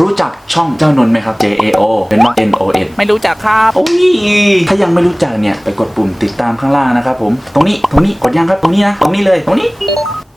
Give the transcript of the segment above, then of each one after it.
รู้จักช่องเจ้านนท์ไหมครับ J A O เป็นว่า N O N ไม่รู้จักครับ โอ้ย ถ้ายังไม่รู้จักเนี่ยไปกดปุ่มติดตามข้างล่างนะครับผม ตรงนี้ ตรงนี้ กดยังครับ ตรงนี้นะ ตรงนี้เลย ตรงนี้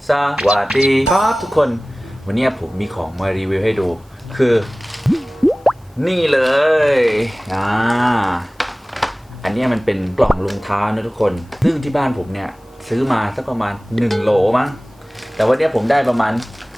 สวัสดีครับทุกคน วันนี้ผมมีของมารีวิวให้ดู คือ นี่เลย อ่า อันเนี้ยมันเป็นกล่องรองเท้านะทุกคน ซึ่งที่บ้านผมเนี่ยซื้อมาสักประมาณ1โหลมั้ง แต่วันเนี้ยผมได้ประมาณ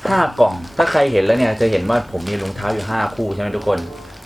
5กล่อง ถ้าใครเห็นแล้วเนี่ยจะเห็นว่าผมมีรองเท้าอยู่5คู่ใช่ไหมทุกคน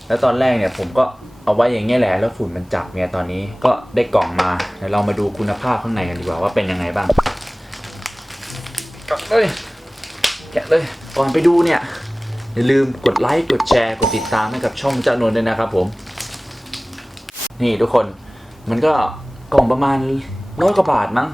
แล้วตอนแรกเนี่ยผมก็เอาไว้อย่างเงี้ยแหละแล้วฝุ่นมันจับเนี่ยตอนนี้ก็ได้กล่องมาเดี๋ยวเรามาดูคุณภาพข้างในกันดีกว่าว่าเป็นยังไงบ้างแกะเลยแกะเลยก่อนไปดูเนี่ยอย่าลืมกดไลค์กดแชร์กดติดตามให้กับช่องจานนท์ด้วยนะครับผม นี่ทุกคนมันก็กล่องประมาณร้อยกว่าบาทมั้ง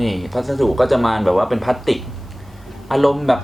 นี่พัสดุก็จะมาแบบว่าเป็นพลาสติก อารมณ์แบบ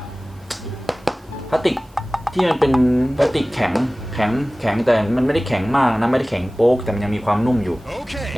พลาสติกที่มันเป็นพลาสติกแข็งแข็งแข็งแต่มันไม่ได้แข็งมากนะไม่ได้แข็งโป๊กแต่มันยังมีความนุ่มอยู่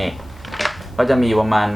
นี่ก็จะมีประมาณ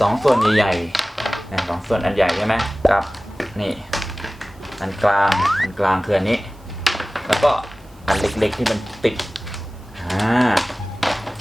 สองส่วนใหญ่ๆนะสองส่วนอันใหญ่ใช่ไหมกับนี่อันกลางอันกลางคืออันนี้ แล้วก็อันเล็กๆที่มันติดอ่า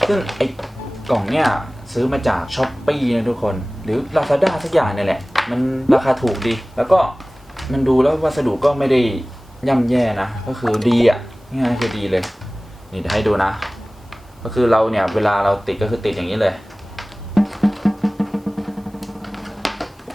ซึ่งไอ้กล่องเนี่ยซื้อมาจากช้อปปี้นะทุกคน หรือ Lazada สักอย่างเนี่ยแหละ มันราคาถูกดี แล้วก็มันดูแล้ววัสดุก็ไม่ได้ย่ำแย่นะ ก็คือดีอะง่ายคือดีเลย นี่เดี๋ยวให้ดูนะ ก็คือเราเนี่ยเวลาเราติดก็คือติดอย่างนี้เลย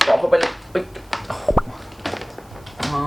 กรอเข้าไปเลยปึ๊กอ๋อ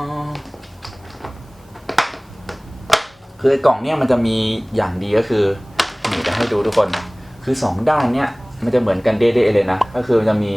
คือไอ้กล่องเนี่ยมันจะมีอย่างดีก็คือนี่จะให้ดูทุกคน คือสองด้านเนี่ยมันจะเหมือนกันเด้ๆเลยนะ ก็คือมันจะมี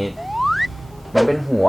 มันเป็นหัว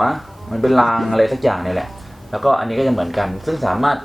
มันเป็นรางอะไรสักอย่างเนี่ยแหละ แล้วก็อันนี้ก็จะเหมือนกัน ซึ่งสามารถ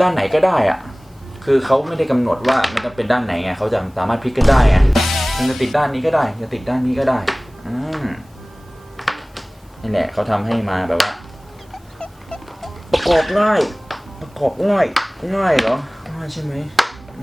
ด้านไหนก็ได้อะคือเขาไม่ได้กำหนดว่ามันจะเป็นด้านไหนไงเขาจะสามารถพลิกกันได้ไงมันจะติดด้านนี้ก็ได้ จะติดด้านนี้ก็ได้อืมนี่แหละเขาทำให้มาแบบว่า ประกอบง่าย ประกอบง่ายง่ายเหรอง่ายใช่ไหม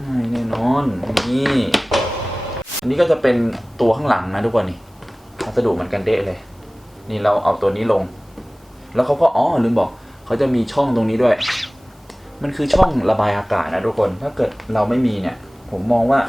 ง่ายแน่นอนนี่อันนี้ก็จะเป็นตัวข้างหลังนะทุกคนนี่วัสดุเหมือนกันเดะเลย นี่เราเอาตัวนี้ลง แล้วเขาก็อ๋อลืมบอกเขาจะมีช่องตรงนี้ด้วย มันคือช่องระบายอากาศนะทุกคน ถ้าเกิดเราไม่มีเนี่ย ผมมองว่า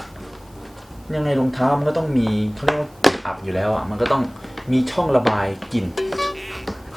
ยังไงรองเท้ามันก็ต้องมีเขาเรียกว่าอับอยู่แล้วอะ มันก็ต้องมีช่องระบายกลิ่น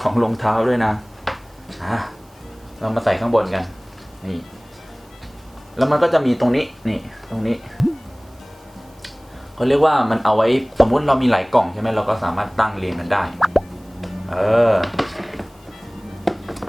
ของรองเท้าด้วยนะอะเรามาใส่ข้างบนกัน นี่ แล้วมันก็จะมีตรงนี้ นี่ ตรงนี้เขาเรียกว่ามันเอาไว้สมมุติเรามีหลายกล่องใช่ไหมเราก็สามารถตั้งเรียงกันได้ เออ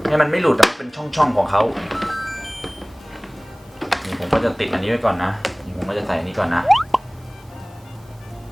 ให้มันไม่หลุดอะเป็นช่องๆของเขานี่ผมก็จะติดอันนี้ไว้ก่อนนะนี่ผมก็จะใส่อันนี้ก่อนนะ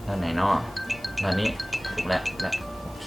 ด้านไหนเนาะด้านนี้ถูกแล้วแล้วโอเค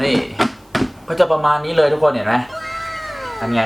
นี่ก็จะประมาณนี้เลยทุกคนเห็นไหมอันไง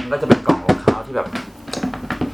มันก็จะเป็นกล่องรองเท้าที่แบบ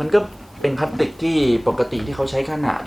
มันก็เป็นพลาสติกที่ปกติที่เขาใช้ขนาด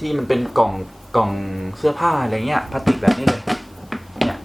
ที่มันเป็นกล่อง กล่องเสื้อผ้าอะไรเงี้ยพลาสติกแบบนี้เลย เนี่ย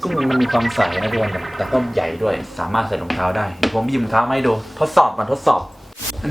ซึ่งมันมีความใสนะทุกคนแต่ก็ใหญ่ด้วยสามารถใส่รองเท้าได้เดี๋ยวผมหยิบรองเท้ามาให้ดูทดสอบก่อนทดสอบ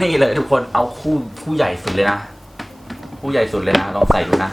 นี่เลยทุกคนเอาคู่คู่ใหญ่สุดเลยนะคู่ใหญ่สุดเลยนะลองใส่ดูนะ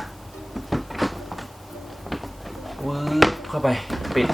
วืบเข้าไปปิด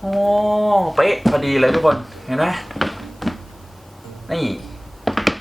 โอ้เป๊ะพอดีเลยทุกคนเห็นไหมนี่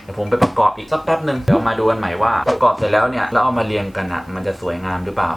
เดี๋ยวผมไปประกอบอีกสักแป๊บหนึ่งเดี๋ยวมาดูกันใหม่ว่าประกอบเสร็จแล้วเนี่ยแล้วเอามาเรียงกันอะมันจะสวยงามหรือเปล่า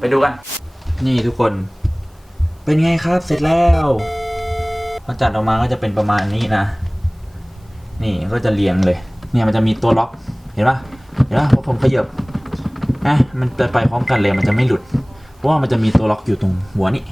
ไปดูกัน นี่ทุกคน เป็นไงครับเสร็จแล้วพอจัดออกมาก็จะเป็นประมาณนี้นะ นี่ก็จะเรียงเลย เนี่ยมันจะมีตัวล็อกเห็นปะเห็นปะพอผมขยับนะมันจะไปพร้อมกันเลยมันจะไม่หลุด เพราะว่ามันจะมีตัวล็อกอยู่ตรงหัวนี่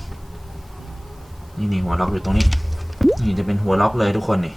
นี่นี่หัวล็อกอยู่ตรงนี้ นี่จะเป็นหัวล็อกเลยทุกคนนี่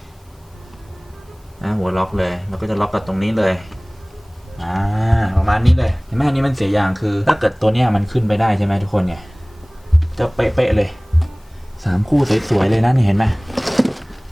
นะหัวล็อกเลยแล้วก็จะล็อกกับตรงนี้เลยอ่าประมาณนี้เลยเห็นไหมอันนี้มันเสียอย่างคือ ถ้าเกิดตัวเนี้ยมันขึ้นไปได้ใช่ไหมทุกคนเนี่ยจะเป๊ะๆเลยสามคู่สวยๆเลยนะเห็นไหม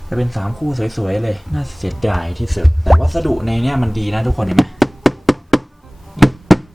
จะเป็นสามคู่สวยๆเลย น่าเสียดายที่สุด แต่วัสดุในเนี้ยมันดีนะทุกคนเห็นไหม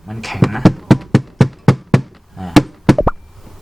มันแข็งนะอ่า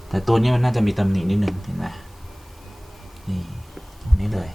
แต่ตัวเนี้ยมันน่าจะมีตำหนินิดหนึ่งเห็นไหมนี่ตรงนี้เลย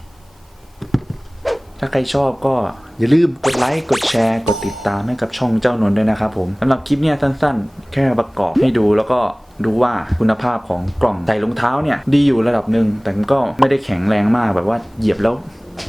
ถ้าใครชอบก็อย่าลืมกดไลค์ กดแชร์ กดติดตามให้กับช่องเจ้านนด้วยนะครับผมสำหรับคลิปเนี้ยสั้นๆ แค่ประกอบให้ดูแล้วก็ดูว่าคุณภาพของกล่องใส่รองเท้าเนี่ยดีอยู่ระดับหนึ่งแต่มันก็ไม่ได้แข็งแรงมากแบบว่าเหยียบแล้ว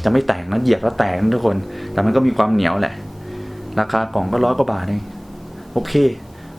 จะไม่แตกนะเหยียบแล้วแตกนะทุกคน แต่มันก็มีความเหนียวแหละ ราคากล่องก็ร้อยกว่าบาทเองโอเค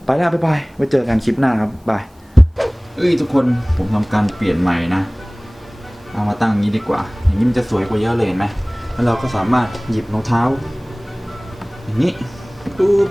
ไปแล้วบ๊ายบายไว้เจอกันคลิปหน้าครับบายเอ้ยทุกคนผมทำการเปลี่ยนใหม่นะเอามาตั้งอย่างนี้ดีกว่า อย่างนี้มันจะสวยกว่าเยอะเลยเห็นไหม แล้วเราก็สามารถหยิบรองเท้า อย่างนี้ปุ๊บ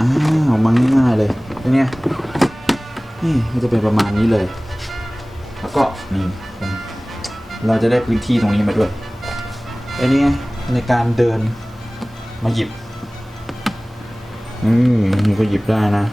อ้าวออกมาง่ายๆเลยเป็นไงนี่มันจะเป็นประมาณนี้เลย แล้วก็นี่เราจะได้พื้นที่ตรงนี้มาด้วยอันนี้ในการเดินมาหยิบ อืมนี่ก็หยิบได้นะ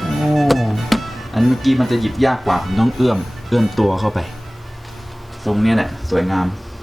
โอ้อันเมื่อกี้มันจะหยิบยากกว่าผมต้องเอื้อม เอื้อมตัวเข้าไป ตรงเนี้ยแหละ สวยงาม